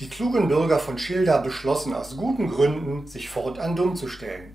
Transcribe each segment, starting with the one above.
Die klugen Bürger von Schilda beschlossen aus guten Gründen, sich fortan dumm zu stellen.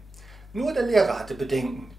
Nur der Lehrer hatte Bedenken.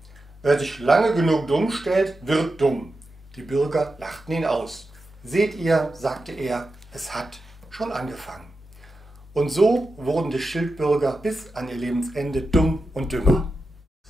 Wer sich lange genug dumm stellt, wird dumm. Die Bürger lachten ihn aus. Seht ihr, sagte er, es hat schon angefangen. Und so wurden die Schildbürger bis an ihr Lebensende dumm und dümmer.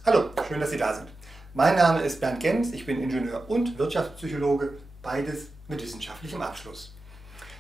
Hallo, schön, dass Sie da sind. Mein Name ist Bernd Gems, ich bin Ingenieur und Wirtschaftspsychologe, beides mit wissenschaftlichem Abschluss.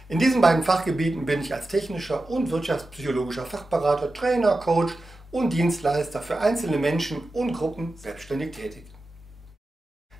In diesen beiden Fachgebieten bin ich als technischer und wirtschaftspsychologischer Fachberater, Trainer, Coach und Dienstleister für einzelne Menschen und Gruppen selbstständig tätig.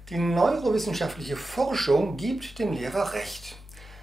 Die neurowissenschaftliche Forschung gibt dem Lehrer recht.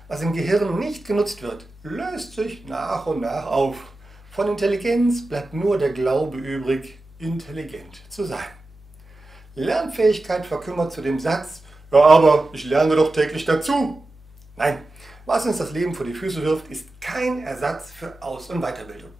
Was im Gehirn nicht genutzt wird, löst sich nach und nach auf. Von Intelligenz bleibt nur der Glaube übrig, intelligent zu sein. Lernfähigkeit verkümmert zu dem Satz, ja, aber ich lerne doch täglich dazu. Nein, was uns das Leben vor die Füße wirft, ist kein Ersatz für Aus- und Weiterbildung.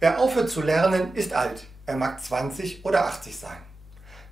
Wer aufhört zu lernen, ist alt. Er mag 20 oder 80 sein.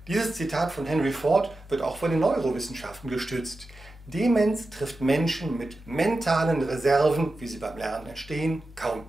Dieses Zitat von Henry Ford wird auch von den Neurowissenschaften gestützt. Demenz trifft Menschen mit mentalen Reserven, wie sie beim Lernen entstehen, kaum.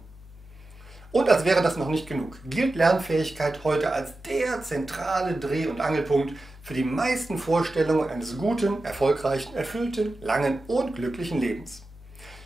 Und als wäre das noch nicht genug, gilt Lernfähigkeit heute als der zentrale Dreh- und Angelpunkt für die meisten Vorstellungen eines guten, erfolgreichen, erfüllten, langen und glücklichen Lebens.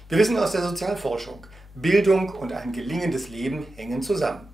Wir wissen aus der Sozialforschung, Bildung und ein gelingendes Leben hängen zusammen.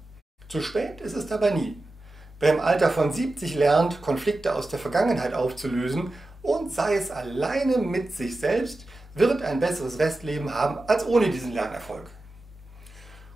Zu spät ist es dabei nie. Wer im Alter von 70 lernt, Konflikte aus der Vergangenheit aufzulösen und sei es alleine mit sich selbst, wird ein besseres Restleben haben als ohne diesen Lernerfolg.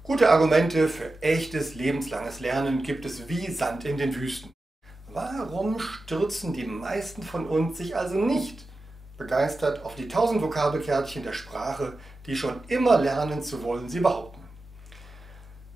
Gute Argumente für echtes lebenslanges Lernen gibt es wie Sand in den Wüsten. Warum stürzen die meisten von uns sich also nicht begeistert auf die tausend Vokabelkärtchen der Sprache, die schon immer lernen zu wollen, sie behaupten?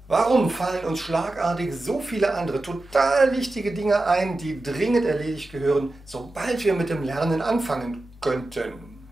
Warum fallen uns schlagartig so viele andere total wichtige Dinge ein, die dringend erledigt gehören, sobald wir mit dem Lernen anfangen könnten?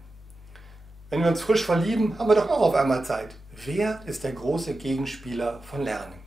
Wenn wir uns frisch verlieben, haben wir doch auch auf einmal Zeit. Wer ist der große Gegenspieler von Lernen?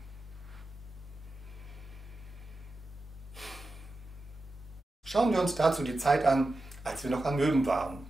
Schauen wir uns dazu die Zeit an, als wir noch Amöben waren.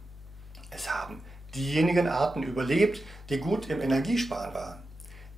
Es haben diejenigen Arten überlebt, die gut im Energiesparen waren.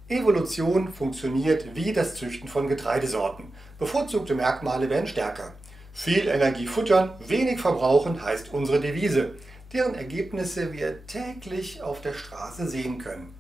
Evolution funktioniert wie das Züchten von Getreidesorten. Bevorzugte Merkmale werden stärker. Viel Energie futtern, wenig verbrauchen heißt unsere Devise, deren Ergebnisse wir täglich auf der Straße sehen können.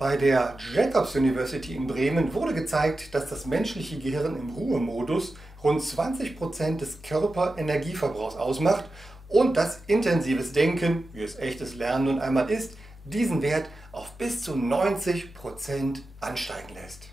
Bei der Jacobs University in Bremen wurde gezeigt, dass das menschliche Gehirn im Ruhemodus rund 20% des Körperenergieverbrauchs ausmacht und dass intensives Denken, wie es echtes Lernen nun einmal ist, diesen Wert auf bis zu 90% ansteigen lässt.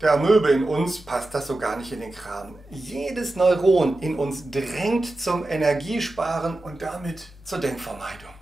Der Amöbe in uns passt das so gar nicht in den Kram. Jedes Neuron in uns drängt zum Energiesparen und damit zur Denkvermeidung.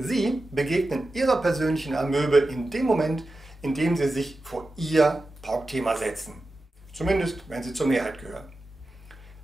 Sie begegnen Ihrer persönlichen Amöbe in dem Moment, in dem Sie sich vor Ihr Hauptthema setzen. Zumindest, wenn Sie zur Mehrheit gehören.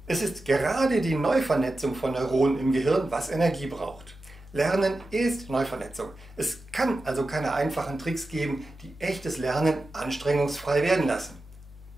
Es ist gerade die Neuvernetzung von Neuronen im Gehirn, was Energie braucht. Lernen ist Neuvernetzung. Es kann also keine einfachen Tricks geben, die echtes Lernen anstrengungsfrei werden lassen.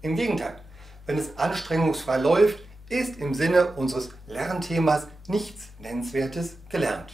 Im Gegenteil, wenn es anstrengungsfrei läuft, ist im Sinne unseres Lernthemas nichts Nennenswertes gelernt.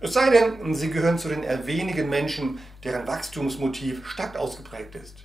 Es sei denn, Sie gehören zu den wenigen Menschen, deren Wachstumsmotiv stark ausgeprägt ist.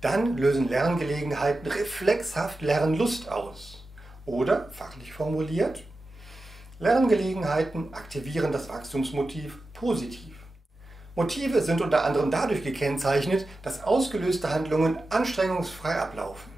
Dann lösen Lerngelegenheiten reflexhaft Lernlust aus. Oder, fachlich formuliert, Lerngelegenheiten aktivieren das Wachstumsmotiv positiv. Motive sind unter anderem dadurch gekennzeichnet, dass ausgelöste Handlungen anstrengungsfrei ablaufen.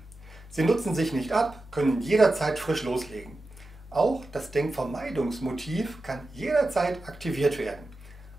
Sie nutzen sich nicht ab, können jederzeit frisch loslegen. Auch das Denkvermeidungsmotiv kann jederzeit aktiviert werden.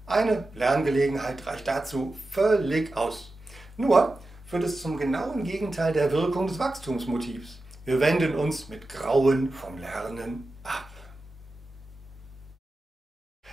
Eine Lerngelegenheit reicht dazu völlig aus. Nur führt es zum genauen Gegenteil der Wirkung des Wachstumsmotivs. Wir wenden uns mit Grauen vom Lernen ab.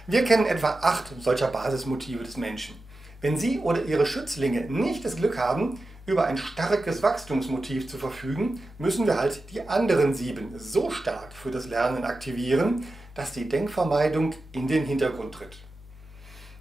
Wir kennen etwa acht solcher Basismotive des Menschen. Wenn Sie oder Ihre Schützlinge nicht das Glück haben, über ein starkes Wachstumsmotiv zu verfügen, müssen wir halt die anderen sieben so stark für das Lernen aktivieren, dass die Denkvermeidung in den Hintergrund tritt.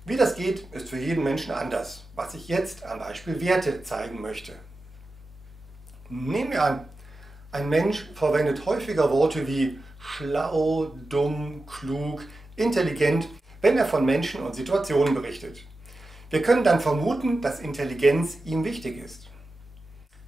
Wie das geht, ist für jeden Menschen anders, was ich jetzt am Beispiel Werte zeigen möchte. Nehmen wir an, ein Mensch verwendet häufiger Worte wie schlau, dumm, klug, intelligent, wenn er von Menschen und Situationen berichtet. Wir können dann vermuten, dass Intelligenz ihm wichtig ist.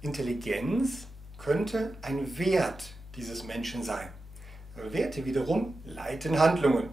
Intelligenz könnte ein Wert dieses Menschen sein. Werte wiederum leiten Handlungen.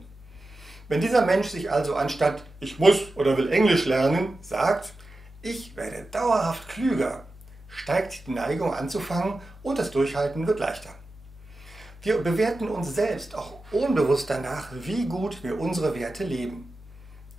Wenn dieser Mensch sich also anstatt ich muss oder will Englisch lernen sagt, ich werde dauerhaft klüger, steigt die Neigung anzufangen und das Durchhalten wird leichter. Wir bewerten uns selbst auch unbewusst danach, wie gut wir unsere Werte leben.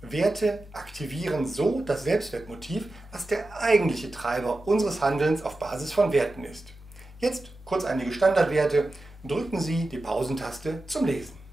Werte aktivieren so das Selbstwertmotiv, was der eigentliche Treiber unseres Handelns auf Basis von Werten ist. Jetzt kurz einige Standardwerte. Drücken Sie die Pausentaste zum Lesen.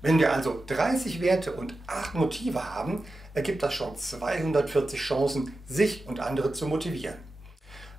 Wenn wir also 30 Werte und 8 Motive haben, ergibt das schon 240 Chancen, sich und andere zu motivieren.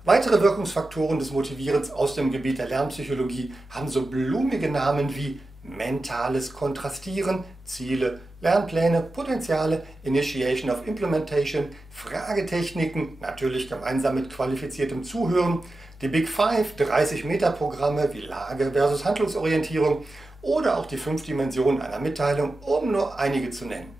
Weitere Wirkungsfaktoren des Motivierens aus dem Gebiet der Lernpsychologie haben so blumige Namen wie mentales Kontrastieren, Ziele, Lernpläne, Potenziale, Initiation of Implementation, Fragetechniken, natürlich gemeinsam mit qualifiziertem Zuhören, die Big Five, 30-Meter-Programme wie Lage versus Handlungsorientierung oder auch die fünf Dimensionen einer Mitteilung, um nur einige zu nennen.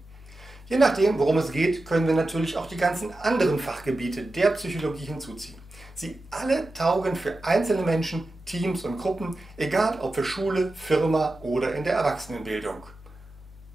Je nachdem, worum es geht, können wir natürlich auch die ganzen anderen Fachgebiete der Psychologie hinzuziehen. Sie alle taugen für einzelne Menschen, Teams und Gruppen, egal ob für Schule, Firma oder in der Erwachsenenbildung.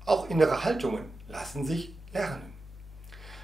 Auch innere Haltungen lassen sich lernen.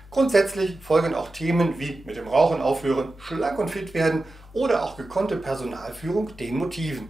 Grundsätzlich folgen auch Themen wie mit dem Rauchen aufhören, schlank und fit werden oder auch gekonnte Personalführung den Motiven.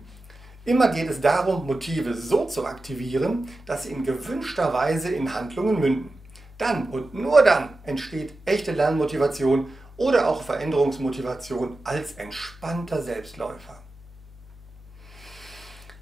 Immer geht es darum, Motive so zu aktivieren, dass sie in gewünschter Weise in Handlungen münden. Dann und nur dann entsteht echte Lernmotivation oder auch Veränderungsmotivation als entspannter Selbstläufer.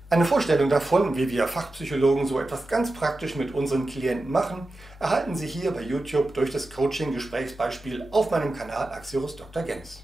Eine Vorstellung davon, wie wir Fachpsychologen so etwas ganz praktisch mit unseren Klienten machen, erhalten Sie hier bei YouTube durch das Coaching-Gesprächsbeispiel auf meinem Kanal Axios Dr. Gens.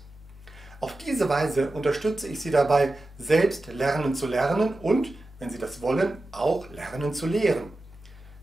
Auf diese Weise unterstütze ich Sie dabei, selbst lernen zu lernen und, wenn Sie das wollen, auch lernen zu lehren.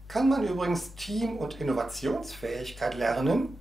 Kann man übrigens Team- und Innovationsfähigkeit lernen?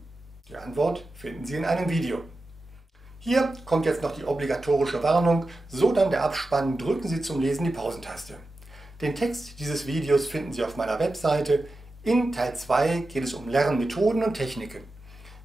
Die Antwort finden Sie in einem Video. Hier kommt jetzt noch die obligatorische Warnung, so dann der Abspann, drücken Sie zum Lesen die Pausentaste. Den Text dieses Videos finden Sie auf meiner Webseite. In Teil 2 geht es um Lernmethoden und Techniken.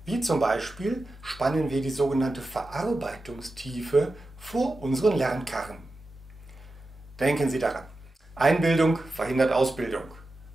Wie zum Beispiel spannen wir die sogenannte Verarbeitungstiefe vor unseren Lernkarren. Denken Sie daran, Einbildung verhindert Ausbildung,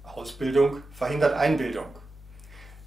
Ausbildung verhindert Einbildung.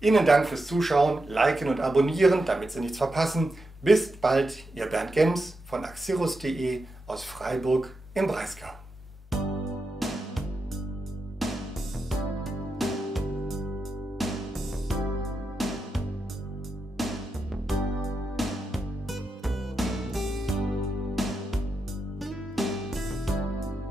Ihnen Dank fürs Zuschauen, Liken und Abonnieren, damit Sie nichts verpassen. Bis bald, Ihr Bernd Gems von axirus.de aus Freiburg im Breisgau.